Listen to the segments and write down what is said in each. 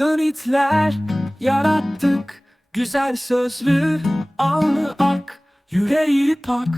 Yoktan itler yarattık. Güzel sözlü alnı ak Yüreği pak.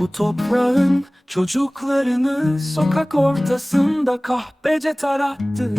Bu toprağın çocuklarını Sokak ortasında kahpece tarattık.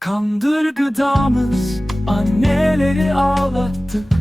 Kandır gıdamız Anneleri ağlattık.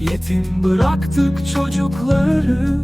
Yetim bıraktık çocukları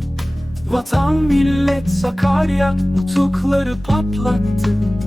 Vatan millet Sakarya Nutukları patlattı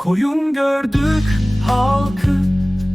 Koyun gördük halkı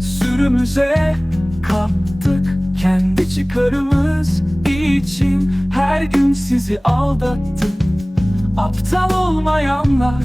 Sürümüze kattık. Kendi çıkarımız için Her gün sizi aldattık. Aptal olmayanlar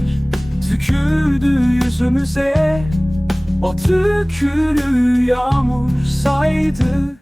Tükürdü yüzümüze. O tükürüğü yağmur saydı.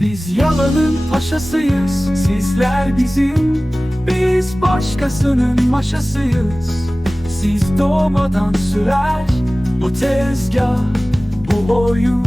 Biz yalanın paşasıyız Sizler bizim Biz başkasının maşasıyız Siz doğmadan sürer Bu tezgah Bu oyun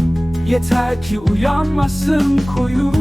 Yeter ki uyanmasın koyun.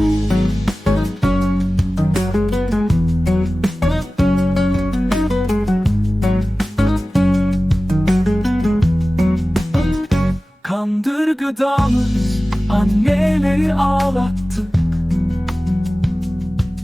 Kandır gıdamız Anneleri ağlattık.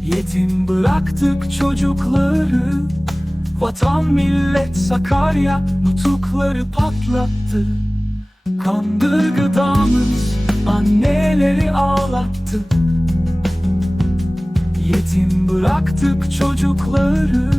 Yetim bıraktık çocukları Vatan millet Sakarya Nutukları patlattı. Kandır gıdamız Anneleri ağlattık Yetim bıraktık çocukları.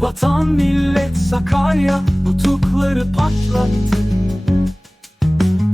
Vatan millet Sakarya Nutukları patlattı.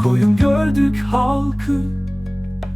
Koyun gördük halkı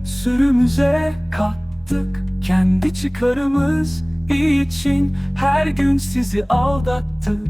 Sürümüze kattık. Kendi çıkarımız için Her gün sizi aldattık.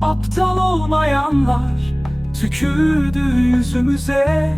Aptal olmayanlar Tükürdü yüzümüze.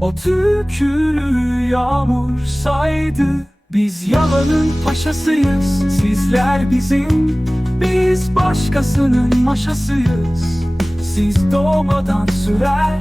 O tükürüğü yağmur saydı. Biz yalanın paşasıyız Sizler bizim. Biz başkasının maşasıyız. Siz doğmadan sürer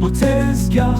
bu tezgah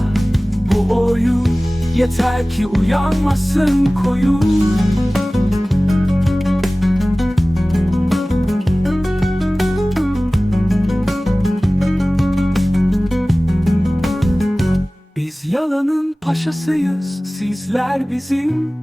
Bu oyun. Yeter ki uyanmasın koyun yalanın paşasıyız Sizler bizim.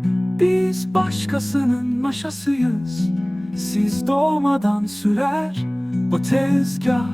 Biz başkasının maşasıyız. Siz doğmadan sürer Bu tezgah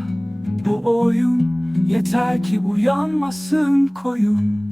Bu oyun. Yeter ki uyanmasın koyun